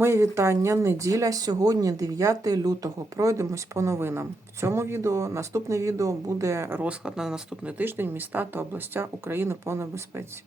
Мої вітання. Неділя. Сьогодні 9 лютого. Пройдемось по новинам. В цьому відео наступне відео буде розклад на наступний тиждень міста та областя України по небезпеці.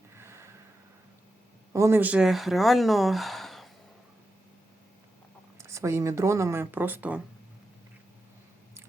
Вони вже реально своїми дронами просто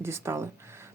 дістали.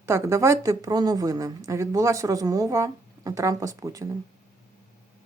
Так, давайте про новини. Відбулася розмова Трампа з Путіним.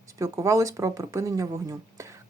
Спілкувались про припинення вогню.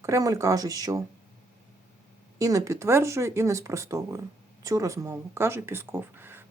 Кремль каже, що і не підтверджує, і не спростовує цю розмову, каже Пісков.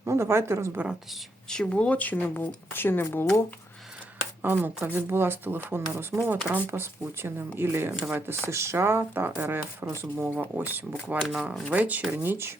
Ну, давайте розбиратися. Чи було, чи не було, чи не було. А ну-ка, відбулася телефонна розмова Трампа з Путіним. Ілі давайте США та РФ розмова. Ось буквально вечір, ніч.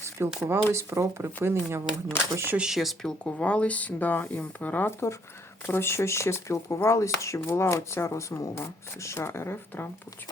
Спілкувались про припинення вогню. Про що ще спілкувались? Да, імператор. Про що ще спілкувались? Чи була оця розмова США, РФ, Трамп, Путін?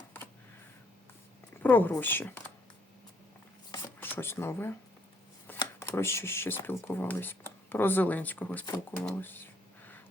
Про гроші. Щось нове. Про що ще спілкувались? Про Зеленського спілкувались.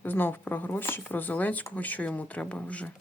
Знов про гроші, про Зеленського, що йому треба вже.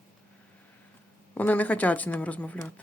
Вони не хочуть з ним розмовляти.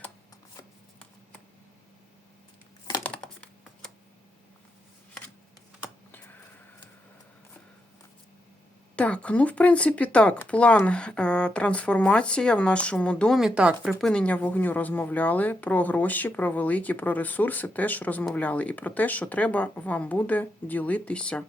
Так, ну, в принципі, так. План е, трансформація в нашому домі. Так, припинення вогню розмовляли. Про гроші, про великі, про ресурси теж розмовляли. І про те, що треба вам буде ділитися.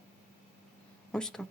Ось так.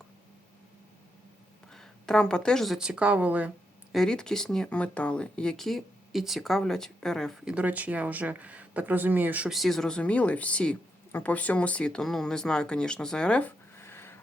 Трампа теж зацікавили рідкісні метали, які і цікавлять РФ. І, до речі, я вже так розумію, що всі зрозуміли, всі по всьому світу. Ну, не знаю, звісно, за РФ,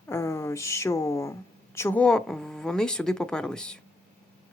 е, що чого вони сюди поперлись.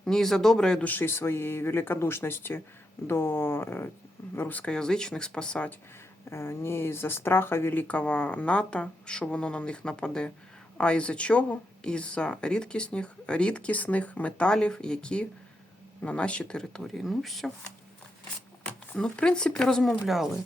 Ні за доброї душі своєї великодушності до е, рускоязичних спасать, е, ні за страха великого НАТО, що воно на них нападе, а із-за чого? Із-за рідкісних, рідкісних металів, які на нашій території. Ну, все. Ну, в принципі, розмовляли.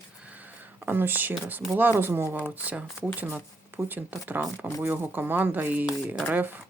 А ну ще раз, була розмова оця Путіна, Путін та Трамп, або його команда і РФ.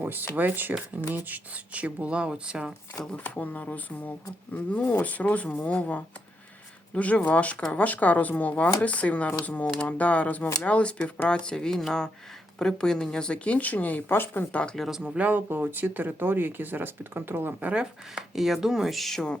Ось вечір, ніч, чи була оця телефонна розмова. Ну, ось розмова. Дуже важка. Важка розмова, агресивна розмова. Да, розмовляли співпраця, війна, припинення, закінчення. І Паш Пентаклі розмовляли про ці території, які зараз під контролем РФ. І я думаю, що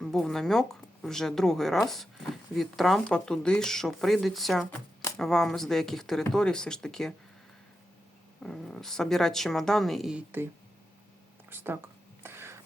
був намек вже другий раз від Трампа туди, що прийдеться вам з деяких територій все ж таки собирати чемодани і йти. Ось так.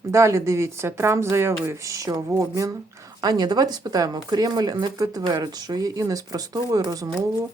Далі дивіться, Трамп заявив, що в обмін. А ні, давайте спитаємо. Кремль не підтверджує і не спростовує розмову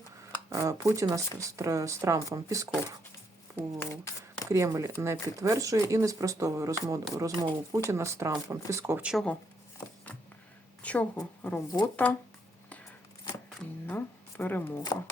е, Путіна з, Трампом. Пісков. Кремль не підтверджує і не спростовує розмову Путіна з Трампом. Пісков, чого? Чого? Робота, війна, перемога.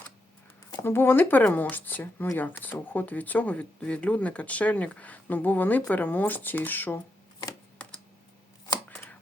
Ну, бо вони переможці. Ну як це? Уход від цього, від відлюдника, чельник. Ну, бо вони переможці і що?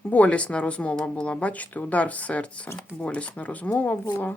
Болісна розмова була, бачите, удар в серце. Болісна розмова була.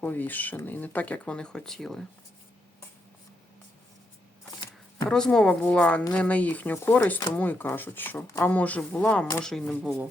Повішений. Не так, як вони хотіли. Розмова була не на їхню користь, тому і кажуть, що. А може була, а може і не було.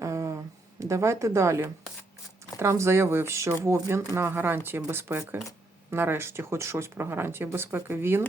Е, давайте далі. Трамп заявив, що в обмін на гарантії безпеки, нарешті, хоч щось про гарантії безпеки, він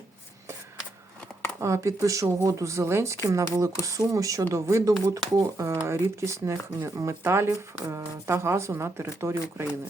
е, підпише угоду з Зеленським на велику суму щодо видобутку е, рідкісних металів е, та газу на території України.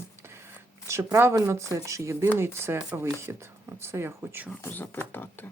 Чи правильно це, чи єдиний це вихід? Оце я хочу запитати.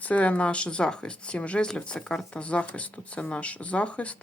Це наш захист. Сім жезлів це карта захисту. Це наш захист.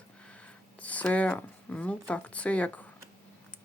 Це, ну так, це як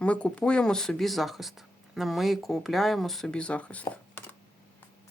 ми купуємо собі захист. Ми купляємо собі захист.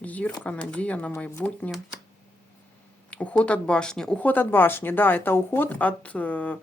Зірка, надія на майбутнє. Уход від башні. Уход від башні, да, це уход від е,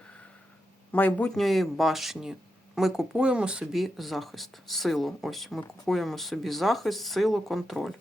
майбутньої башні. Ми купуємо собі захист, силу. Ось ми купуємо собі захист, силу, контроль.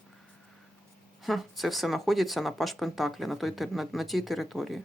Це все знаходиться на Паш Пентаклі, на, той, на, на тій території.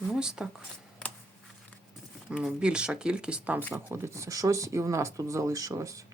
Ну, ось так. Ну, більша кількість там знаходиться. Щось і в нас тут залишилось.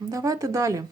Давайте далі.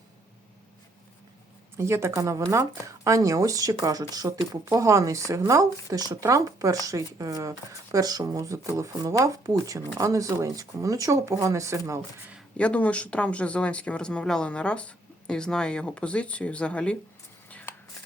Є така новина. А ні, ось ще кажуть, що типу поганий сигнал, те, що Трамп перший, е, першому зателефонував Путіну, а не Зеленському. Ну чого поганий сигнал? Я думаю, що Трамп вже з Зеленським розмовляли не раз і знає його позицію взагалі.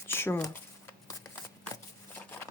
Чому?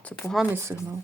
Це поганий сигнал.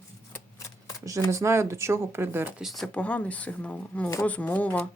Вже не знаю, до чого придертись. Це поганий сигнал. Ну, розмова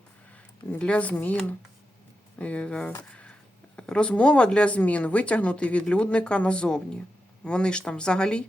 для змін. Е, Розмова для змін, витягнути відлюдника назовні. Вони ж там взагалі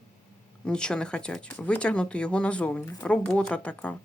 нічого не хочуть. Витягнути його назовні. Робота така.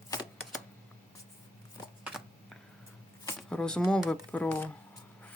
Розмови про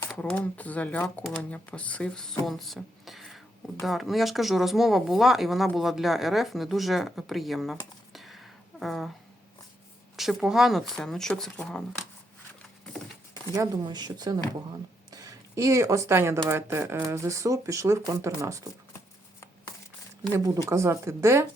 фронт, залякування, пасив, сонце. Удар. Ну, я ж кажу, розмова була, і вона була для РФ не дуже приємна. Е, Чи погано це? Ну, що це погано? Я думаю, що це непогано. І останнє, давайте, е, ЗСУ пішли в контрнаступ. Не буду казати, де.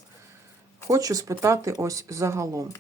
Хочу спитати ось загалом.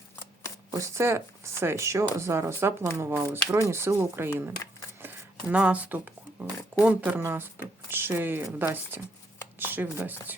Ось це все, що зараз запланували Збройні Сили України. Наступ, е, контрнаступ. Чи вдасться? Чи вдасться?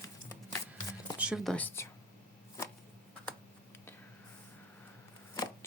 Чи вдасться?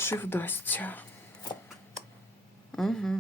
Чи вдасться? Угу.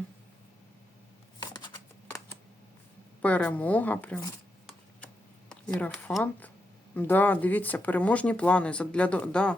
Перемога прям. Ірафант. Да, дивіться, переможні плани. Для, да,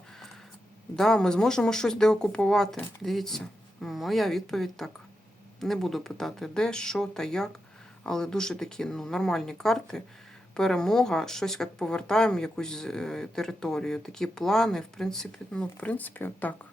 да, ми зможемо щось деокупувати. Дивіться, моя відповідь так. Не буду питати, де, що та як, але дуже такі ну, нормальні карти. Перемога, щось як повертаємо якусь е, територію. Такі плани, в принципі, ну, в принципі, так.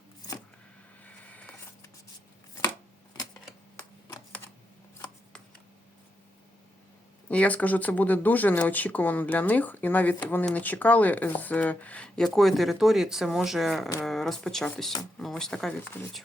І я скажу, це буде дуже неочікувано для них, і навіть вони не чекали, з якої території це може е, розпочатися. Ну, ось така відповідь.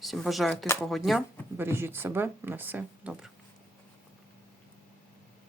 Всім бажаю тихого дня. Бережіть себе на все добре.